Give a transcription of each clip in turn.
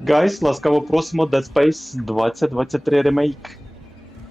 Гайс, ласкаво просимо Dead Space 2023 ремейк.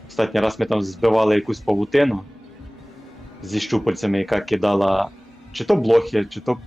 Останній раз ми там збивали якусь павутину зі щупальцями, яка кидала чи то блохи, чи то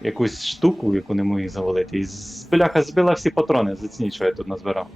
якусь штуку, яку не могли завалити. І з бляха збила всі патрони. Зацініть, що я тут назбирав.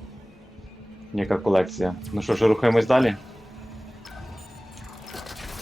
Яка колекція. Ну що ж, рухаємось далі.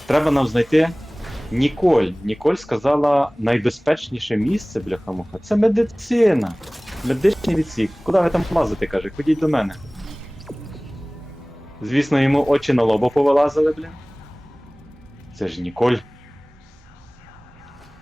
Треба нам знайти Ніколь. Ніколь сказала найбезпечніше місце, бляха-муха. Це медицина. Медичний відсік. Куди ви там лазите, каже, ходіть до мене. Звісно, йому очі на лобо повилазили, бля. Це ж Ніколь.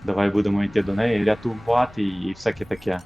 Давай будемо йти до неї, рятувати її і всяке таке.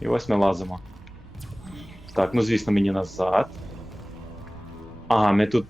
І ось ми лазимо. Так, ну звісно, мені назад. Ага, ми тут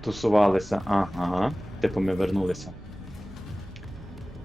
тусувалися. Ага. Типу ми вернулися.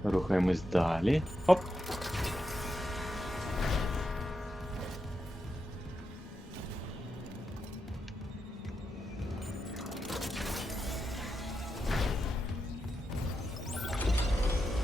Рухаємось далі. Оп.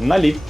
На ліфт.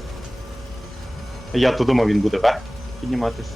Я то думав, він буде вверх підніматися.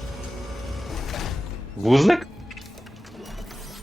Вузлик?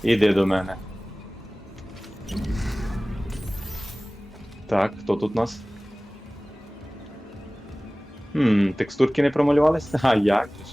Іди до мене. Так, хто тут у нас? Хм, текстурки не промалювалися? А як же ж?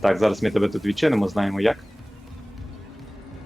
Так, зараз ми тебе тут відчинимо, знаємо як.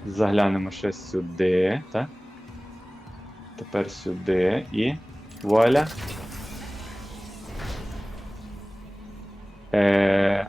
Заглянемо ще сюди, так? Тепер сюди і. Вуаля. Е...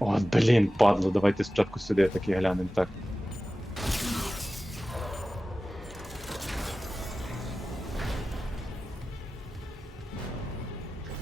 О, блін, падло, давайте спочатку сюди таки глянемо, так.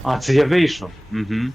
А, це я вийшов. Угу.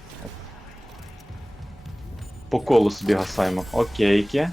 По колу собі гасаємо. Окейки.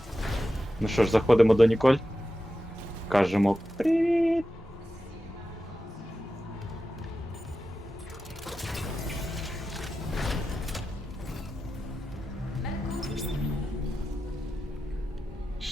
Ну що ж, заходимо до Ніколь. Кажемо привіт.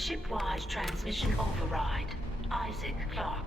Shipwide transmission override. Isaac Clark.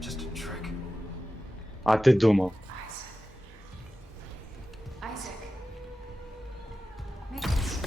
Just a trick. А ти думав. Isaac. Make this.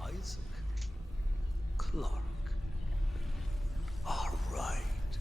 Isaac Clark. All right.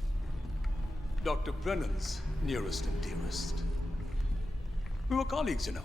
Dr. Brennan's nearest and dearest. We were colleagues, you know.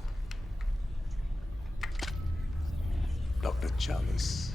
Dr. Chalice.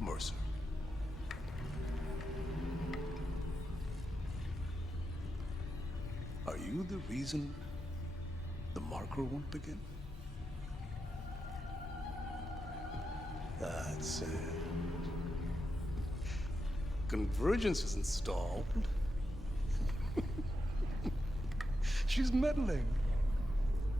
Mercer. Are you the reason the marker won't begin? That's it. Convergence is installed. She's meddling.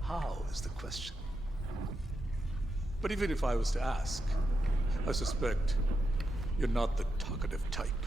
How is the question? But even if I was to ask, I suspect you're not the talkative type.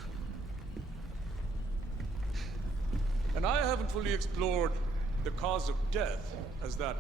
And I haven't fully explored the cause of death as that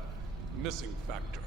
missing factor.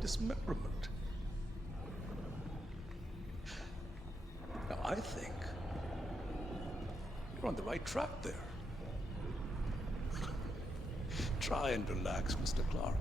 dismemberment. Now, I think you're on the right track there. Try and relax, Mr. Clark.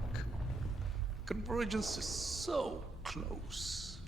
Convergence is so close.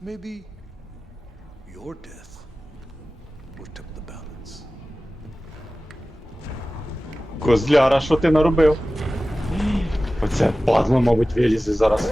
Maybe your death will tip the balance. Козляра, що ти наробив? Оце падло, мабуть, вилізе зараз.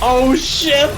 Оу, щет!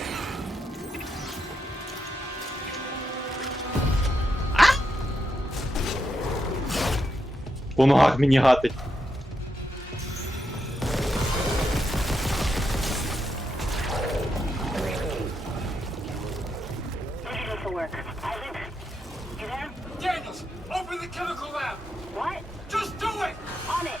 Do it! On it!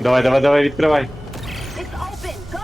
Давай, давай, давай, відкривай.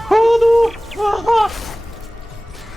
Ходу! Ага!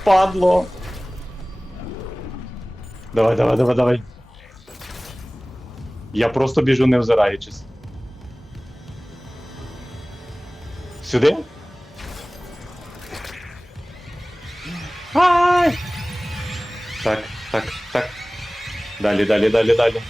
Падло! Давай, давай, давай, давай. Я просто біжу не озираючись. Сюди? Ай! Так, так, так. Далі, далі, далі, далі.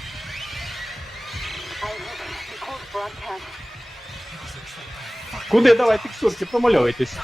Куди? Давай, текстурки, промальовуйтесь.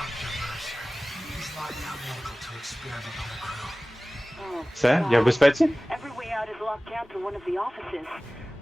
Все, я в безпеці?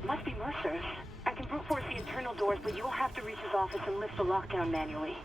Must be Mercer's. I can brute force the internal doors, but you'll have to reach his office and lift the lockdown manually.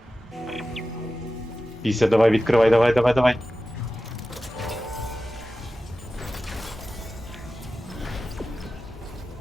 Піся, давай, відкривай, давай, давай, давай.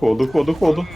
Ходу, ходу, ходу.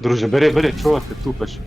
Друже, бери, бери, чого ти тупиш?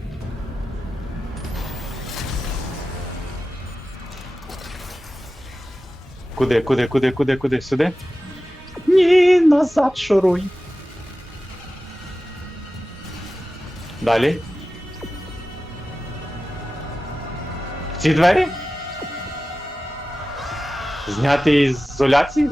Куди, куди, куди, куди, куди? Сюди? Ні, назад шуруй. Далі. В ці двері? Зняти із ізоляції?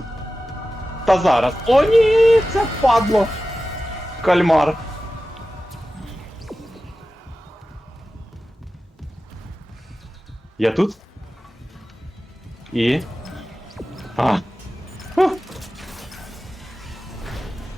Та зараз. О, ні, це падло. Кальмар. Я тут? І. А. Фух.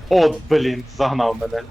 От, блін, загнав мене.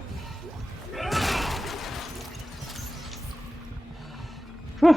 Фух.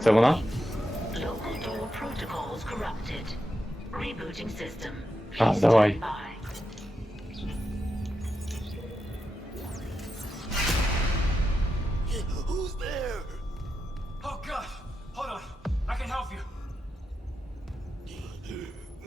Це вона? А, давай.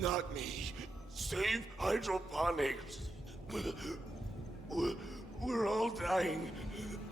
Not me. Save hydroponics. We're, we're all dying.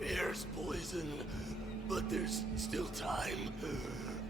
Air's poison. But there's still time.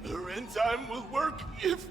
Her enzyme will work if.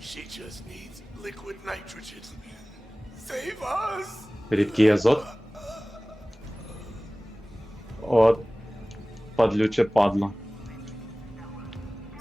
she just needs liquid nitrogen. Save us! Рідкий азот. От. Падлюче падло.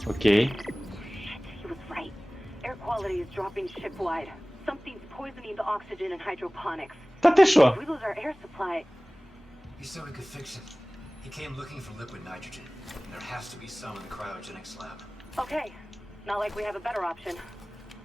Окей. He dropping shipwide. Something's poisoning the oxygen in hydroponics. Та ти що? If we lose our air supply, He said we could fix it. He came looking for liquid nitrogen. There has to be some in the cryogenics lab. okay. Not like we have a better option.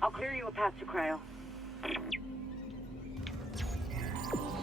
I'll clear you a path to cryo.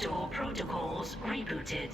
Door protocols rebooted.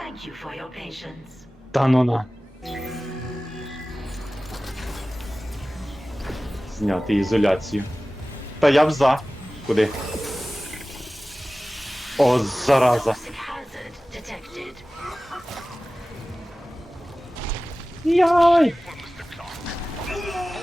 Thank you for your patience. Та ну на. Зняти ізоляцію. Та я б за. Куди? О, зараза. Яй!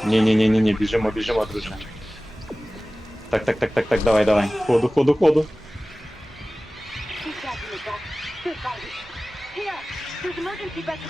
Ні, ні, біжимо, біжимо, друже. Так, так, так, так, так, давай, давай. Ходу, ходу, ходу.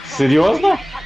He's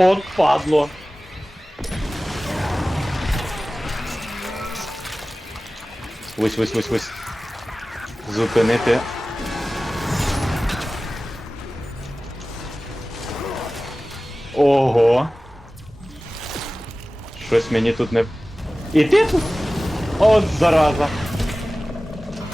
От падло. Вись, вись, вись, вись. Зупинити. Ого. Щось мені тут не. І ти тут? От зараза.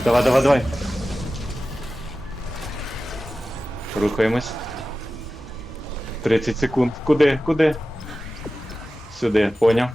Давай, давай, давай. Рухаємось. 30 секунд. Куди? Куди? Сюди, поняв.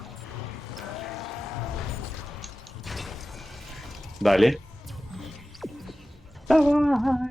Далі. Давай.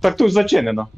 Так тут зачинено.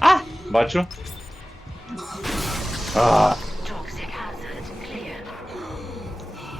А! Бачу. А,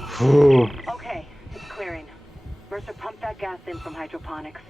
фу. Okay, it's clearing. Mercer pumped that gas in from hydroponics.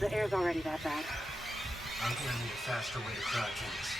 The air's already that bad. I'm gonna need a faster way to cryogenics.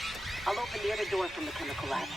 I'll open the other door from the chemical lab.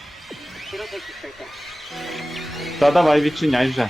It'll take you straight there. Та давай відчиняй вже.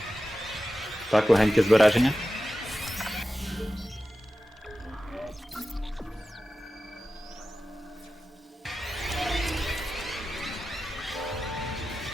Так, легеньке збереження.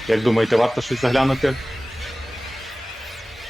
Як думаєте, варто щось заглянути?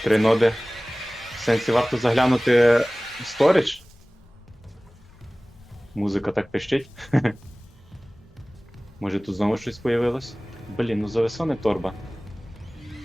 Три ноди. В сенсі варто заглянути в сторіч? Музика так пищить. Може тут знову щось появилось? Блін, ну зависоне торба.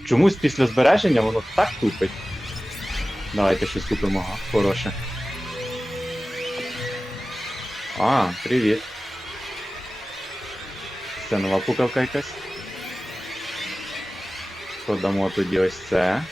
Чомусь після збереження воно так тупить. Давайте щось купимо хороше. А, привіт. Це нова пукавка якась. Продамо тоді ось це.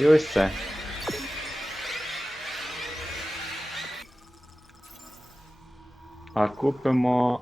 І ось це. А купимо.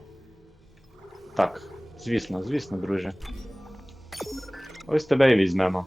Так, звісно, звісно, друже. Ось тебе і візьмемо.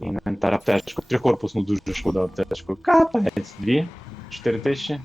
Інвентар аптечку. Трикорпусну дуже шкода аптечку. Капець. Дві. Чотири тисячі.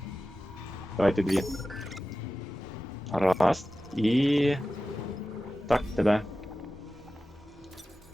Давайте дві. Раз. І. Так, тебе.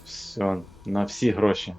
Все, на всі гроші.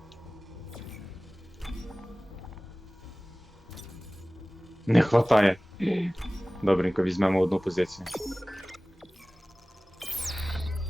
Не хватає. Добренько, візьмемо одну позицію.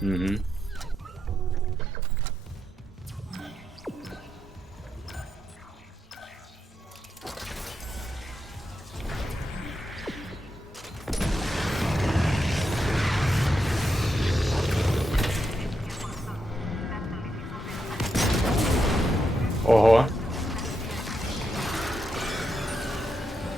Угу.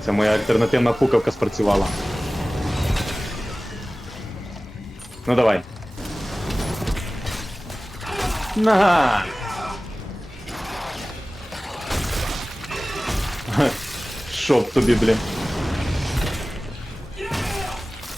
Це моя альтернативна пукавка спрацювала. Ну давай. На! Щоб тобі, блін.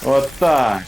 От так.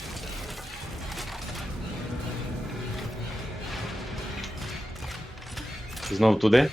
Знов туди?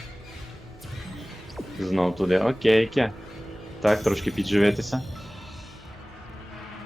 Знов туди. Окей, окей. Так, трошки підживитися.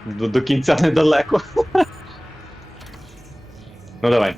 До, до кінця недалеко. ну давай.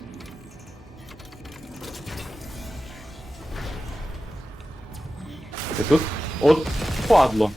Ти тут? От падло.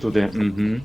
Туди, угу.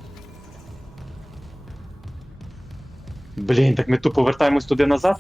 Блін, так ми тут повертаємось туди назад?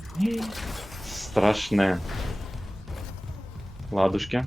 Страшне. Ладушки.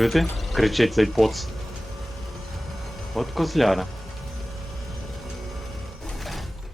Чуєте? Кричить цей поц. От козляра.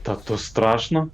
Та то страшно.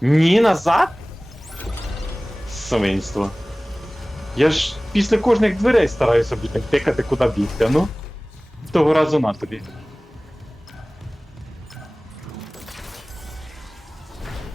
Ні, назад? Свинство. Я ж після кожних дверей стараюся блін, тикати, куди бігти, ну. Того разу на тобі.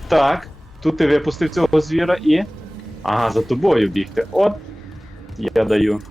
Так, тут ти випустив цього звіра і. Ага, за тобою бігти. От. Я даю.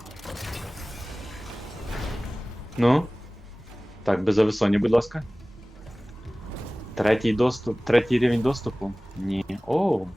Ну. Так, без зависоні, будь ласка. Третій доступ. Третій рівень доступу? Ні. Оу.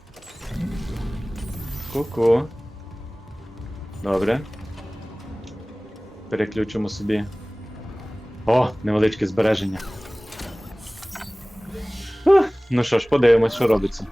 Ку-ку. Добре. Переключимо собі. О, невеличке збереження. Ну що ж, подивимось, що робиться.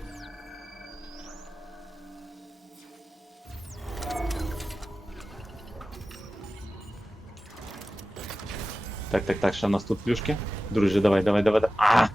Так, так, так, що у нас тут плюшки? Друже, давай, давай, давай, давай. А!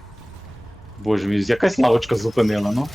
Боже мій, якась лавочка зупинила, ну.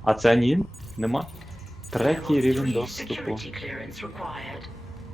А це ні? Нема? Третій рівень доступу.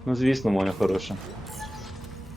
Ну звісно, моя хороша.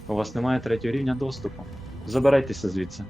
У вас немає третього рівня доступу. Забирайтеся звідси.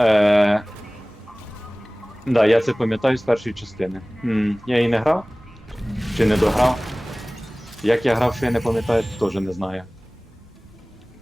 Е... Да, я це пам'ятаю з першої частини. М, я її не грав? Чи не дограв? Як я грав, що я не пам'ятаю, теж не знаю.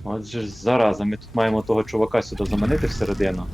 Отже ж, зараза, ми тут маємо того чувака сюди заманити всередину.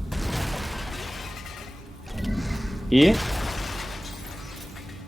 І.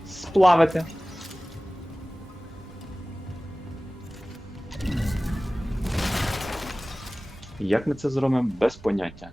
Сплавити. Як ми це зробимо? Без поняття.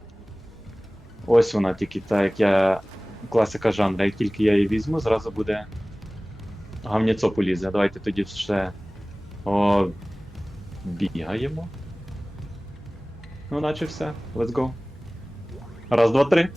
Ось вона тільки та, як я. Класика жанра, як тільки я її візьму, зразу буде. Гавняцо полізе. Давайте тоді ще. О. Бігаємо. Ну, наче все. Let's go. Раз, два, три.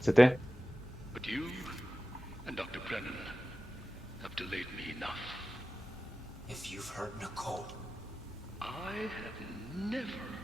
Це ти? If you've Nicole, I have never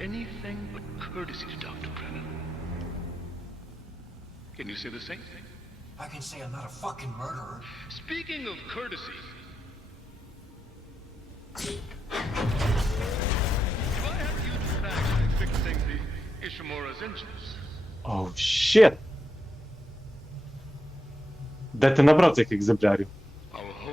anything but courtesy to Dr. Brennan. Can you say the same? I can say I'm not a fucking murderer. Speaking of courtesy, if I had you to actually fixing the Ishimura's engines, Оу, щет! Де ти набрав цих екземплярів?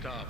stop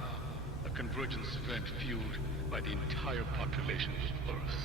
a convergence event fueled by the entire population of Earth.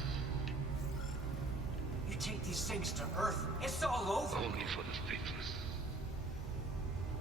You take these things to Earth, it's all over. Only for the faithless.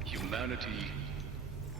Humanity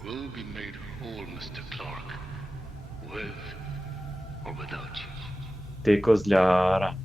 will be made whole, Mr. Clark. With or without you. Ти козляра.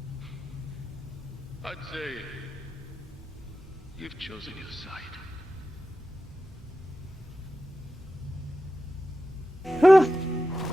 I'd say you've chosen your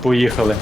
Поїхали.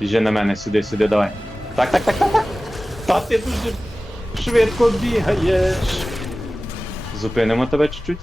Біжи на мене сюди, сюди, давай. Так, так, так, так, так. Та ти дуже швидко бігаєш. Зупинимо тебе чуть-чуть.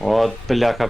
От, пляха.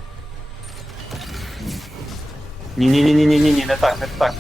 Ні-ні-ні-ні-ні-ні, не так, не так.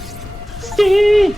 Стій!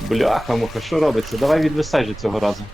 Бляха, муха, що робиться? Давай відвисай же цього разу.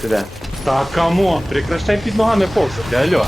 Ти де? Та камон, прекращай під ногами повзати, алло.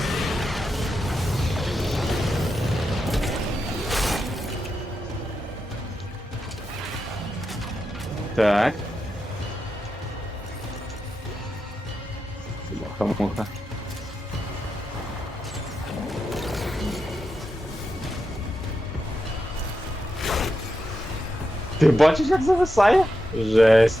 Ти бачиш, як зависає? Жесть.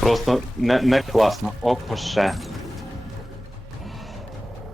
Просто не, не класно. Опа, ще.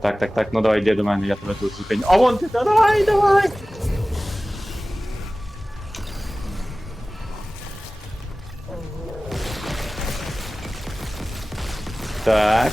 Так, так, так, ну давай йди до мене, я тебе тут зупиню. А вон ти, давай, давай! Так.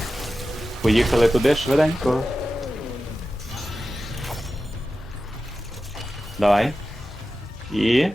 Поїхали туди швиденько. Давай. И...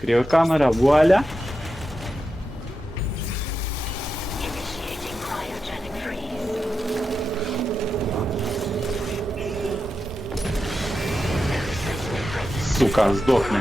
Криокамера, вуаля. Сука, сдохни.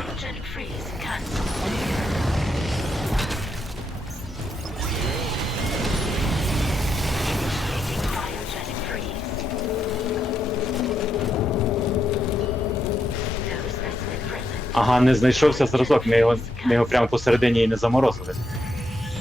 Ага, не знайшовся зразок, ми його, ми його прямо посередині і не заморозили.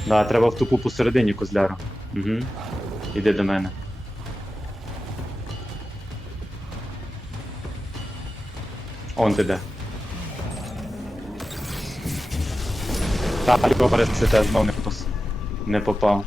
Да, треба в тупу посередині козляру. Угу. Іди до мене. Он ти де. Так, його пересите знов не, не попав.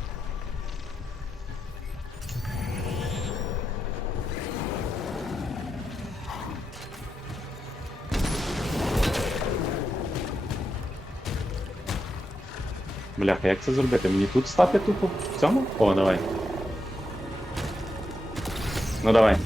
Бляха, як це зробити? Мені тут стати тупо? В цьому? О, давай. Ну давай.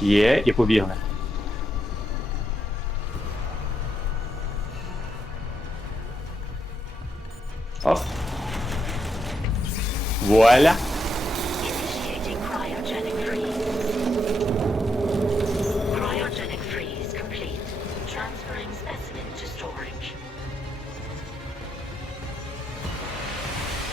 Є, і побігли. Оп. Вуаля.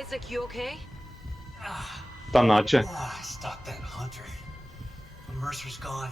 Isaac, you okay? Та наче. Ah, I stopped that hunter. When Mercer's gone.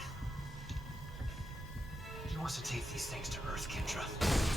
He wants to take these things to Earth, Kendra.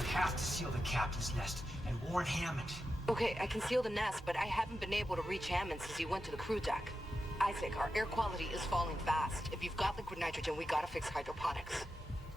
We have to seal the captain's nest and warn Hammond. Okay, I can seal the nest, but I haven't been able to reach Hammond since he went to the crew deck. Isaac, our air quality is falling fast. If you've got liquid nitrogen, we gotta fix hydroponics.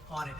On it.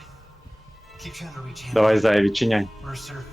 Keep trying to reach Hammond. Давай, Зая, відчиняй. Mercer,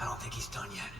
I don't think he's done yet.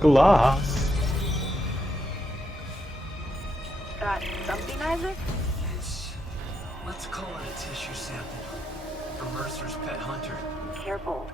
glass. Got something, Isaac? It's, let's call it a tissue sample. For Mercer's pet hunter. Careful.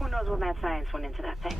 Who knows what mad science went into that thing?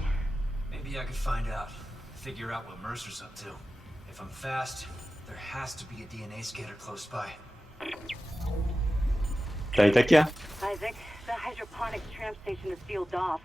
Maybe I could find out. Figure out what Mercer's up to. If I'm fast, there has to be a DNA scanner close by. Isaac, you. Isaac, the hydroponics tram station is sealed off.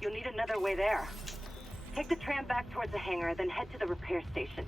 You'll need another way there. Take the tram back towards the hangar, then head to the repair station.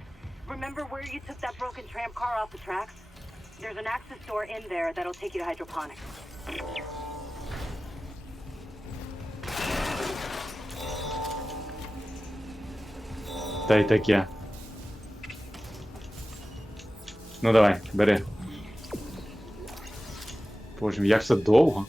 Remember where you took that broken tram car off the tracks? There's an access door in there that'll take you to hydroponics. Та й таке. Ну давай, бери. Боже, як все довго.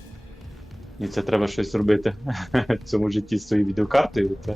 І це треба щось зробити в цьому житті з своєю відеокартою. Це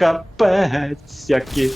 капець, які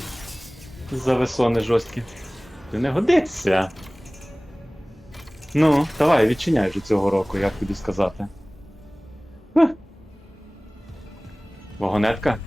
завесони жорсткі. Ти не годиться. Ну, давай, відчиняй вже цього року, як тобі сказати. Huh. Вагонетка?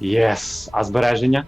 Єс! А збереження?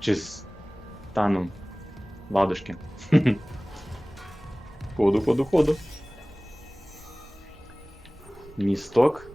Чи з таном ладушки? Ходу, ходу, ходу. Місток.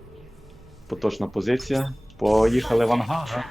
Поточна позиція. Поїхали в ангар.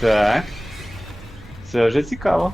Tram Це вже цікаво.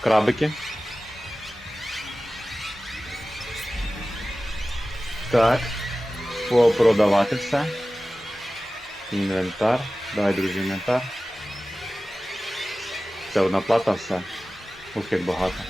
Крабики. Так. Попродавати все. Інвентар. Давай, друзі, інвентар. Це одна плата, все. Ух, як багато.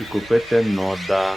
І купити нода.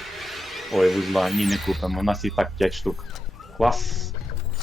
Ой, вузла, ні, не купимо. У нас і так 5 штук. Клас.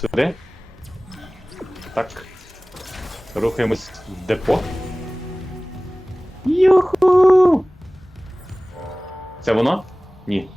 Сюди. Так. Рухаємось в депо. Юху! Це воно? Ні.